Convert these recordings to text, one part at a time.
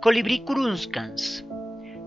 Colibrí curunzcans,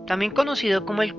también conocido como el,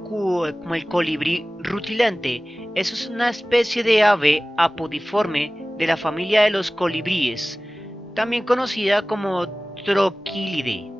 colibrí rutilante, es una especie de ave apodiforme de la familia de los colibríes, también conocida como Troquilidae.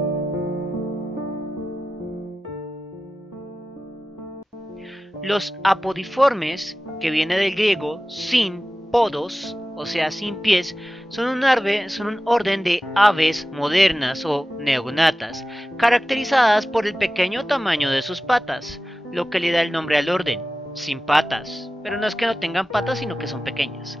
Los apodiformes, que viene del griego sin podos, o sea, sin pies, son un, son un orden de aves modernas o neonatas, caracterizadas por el pequeño tamaño de sus patas, lo que le da el nombre al orden, sin patas. Pero no es que no tengan patas, sino que son pequeñas.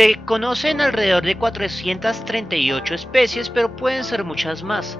Se conocen alrededor de 438 especies, pero pueden ser muchas más.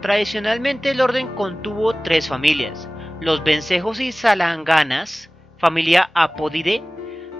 Tradicionalmente el orden contuvo tres familias, los vencejos y salanganas, familia Apodidae,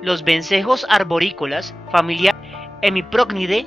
los vencejos arborícolas, familia Hemiprocnidae,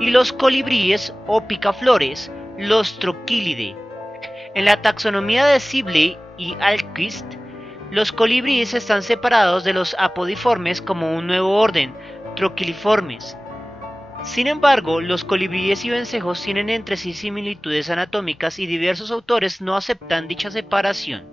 y los colibríes o picaflores, los Trochilidae. En la taxonomía de Sibley y Alquist, los colibríes están separados de los apodiformes como un nuevo orden, troquiliformes. Sin embargo, los colibríes y vencejos tienen entre sí similitudes anatómicas y diversos autores no aceptan dicha separación.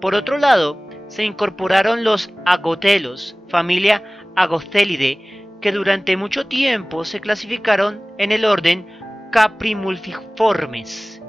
Por otro lado, se incorporaron los agotelos, familia Agotelidae, que durante mucho tiempo se clasificaron en el orden Caprimultiformes.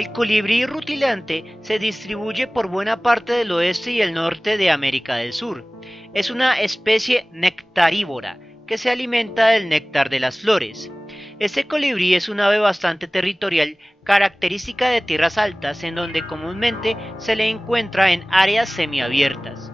El colibrí rutilante se distribuye por buena parte del oeste y el norte de América del Sur. Es una especie nectarívora que se alimenta del néctar de las flores. Este colibrí es un ave bastante territorial, característica de tierras altas, en donde comúnmente se le encuentra en áreas semiabiertas.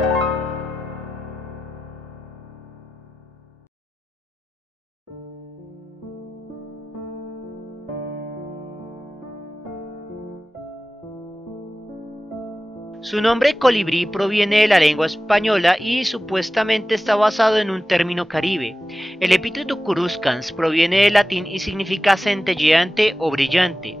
Su nombre colibrí proviene de la lengua española y supuestamente está basado en un término caribe. El epíteto curuscans proviene del latín y significa centelleante o brillante.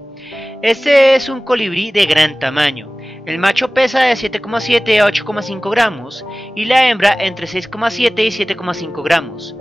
Este es un colibrí de gran tamaño. El macho pesa de 7,7 a 8,5 gramos y la hembra entre 6,7 y 7,5 gramos.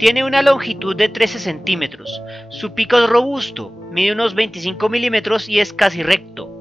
Tiene una longitud de 13 centímetros. Su pico es robusto, mide unos 25 milímetros y es casi recto.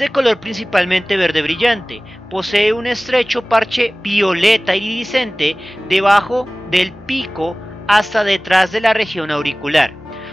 Es de color principalmente verde brillante, posee un estrecho parche violeta iridiscente debajo del pico hasta detrás de la región auricular.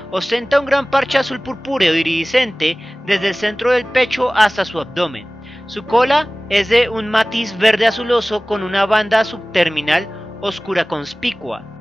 Ostenta un gran parche azul purpúreo iridiscente desde el centro del pecho hasta su abdomen. Su cola es de un matiz verde azuloso con una banda subterminal oscura conspicua.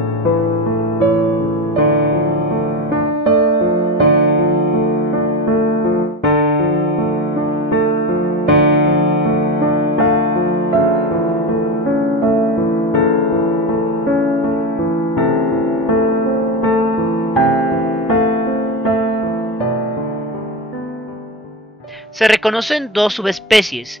Se reconocen dos subespecies,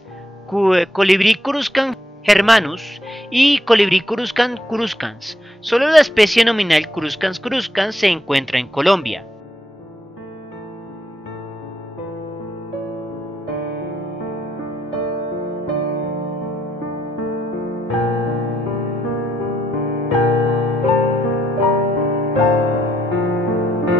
Colibri curuscan germanus y Colibri curuscan curuscans. Solo la especie nominal Curuscans curuscans se encuentra en Colombia.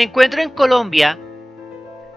Se encuentra en Colombia,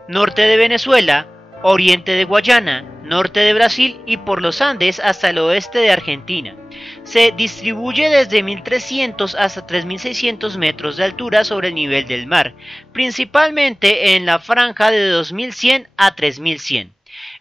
norte de Venezuela, oriente de Guayana, norte de Brasil y por los Andes hasta el oeste de Argentina. Se distribuye desde 1300 hasta 3600 metros de altura sobre el nivel del mar, principalmente en la franja de 2100 a 3100.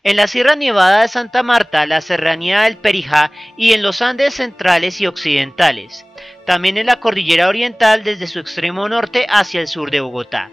En la Sierra Nevada de Santa Marta, la Serranía del Perijá y en los Andes centrales y occidentales también en la cordillera oriental desde su extremo norte hacia el sur de Bogotá.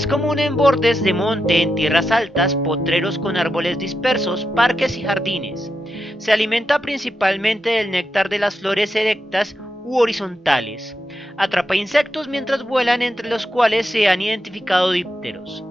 Es común en bordes de monte, en tierras altas, potreros con árboles dispersos, parques y jardines. Se alimenta principalmente del néctar de las flores erectas u horizontales. Atrapa insectos mientras vuelan entre los cuales se han identificado dípteros.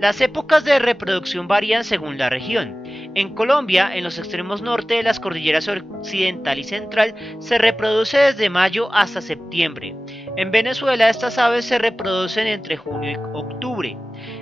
Las épocas de reproducción varían según la región. En Colombia, en los extremos norte de las cordilleras occidental y central, se reproduce desde mayo hasta septiembre. En Venezuela estas aves se reproducen entre junio y octubre.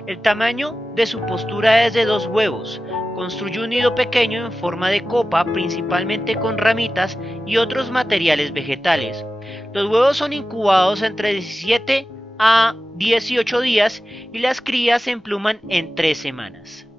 El tamaño de su postura es de dos huevos. Construye un nido pequeño en forma de copa, principalmente con ramitas y otros materiales vegetales. Los huevos son incubados entre 17 a 18 días y las crías se empluman en 3 semanas.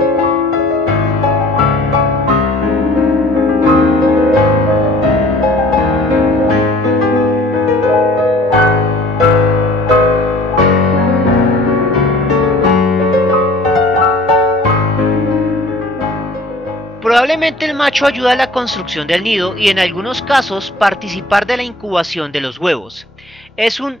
El macho ayuda a la construcción del nido y en algunos casos participar de la incubación de los huevos. Es un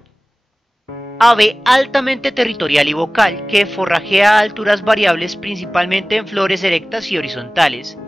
ave altamente territorial y vocal que forrajea a alturas variables principalmente en flores erectas y horizontales.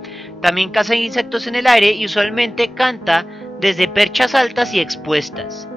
También caza insectos en el aire y usualmente canta desde perchas altas y expuestas.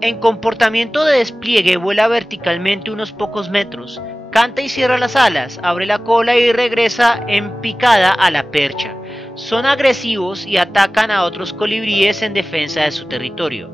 En comportamiento de despliegue vuela verticalmente unos pocos metros, Canta y cierra las alas, abre la cola y regresa en picada a la percha. Son agresivos y atacan a otros colibríes en defensa de su territorio.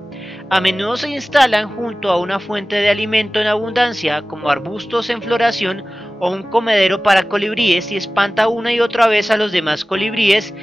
A menudo se instalan junto a una fuente de alimento en abundancia, como arbustos en floración o un comedero para colibríes y espanta una y otra vez a los demás colibríes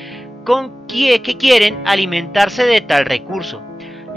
con que quieren alimentarse de tal recurso.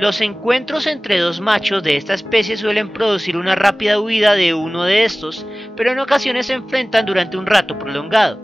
Los encuentros entre dos machos de esta especie suelen producir una rápida huida de uno de estos, pero en ocasiones se enfrentan durante un rato prolongado.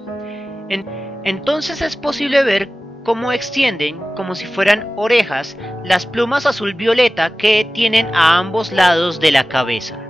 entonces es posible ver cómo extienden, como si fueran orejas, las plumas azul violeta que tienen a ambos lados de la cabeza.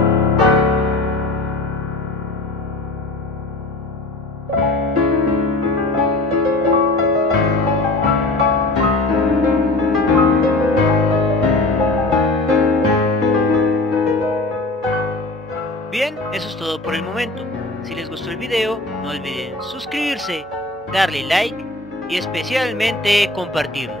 Darle like y especialmente compartirlo.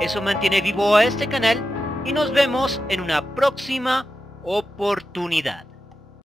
Eso mantiene vivo a este canal y nos vemos en una próxima oportunidad.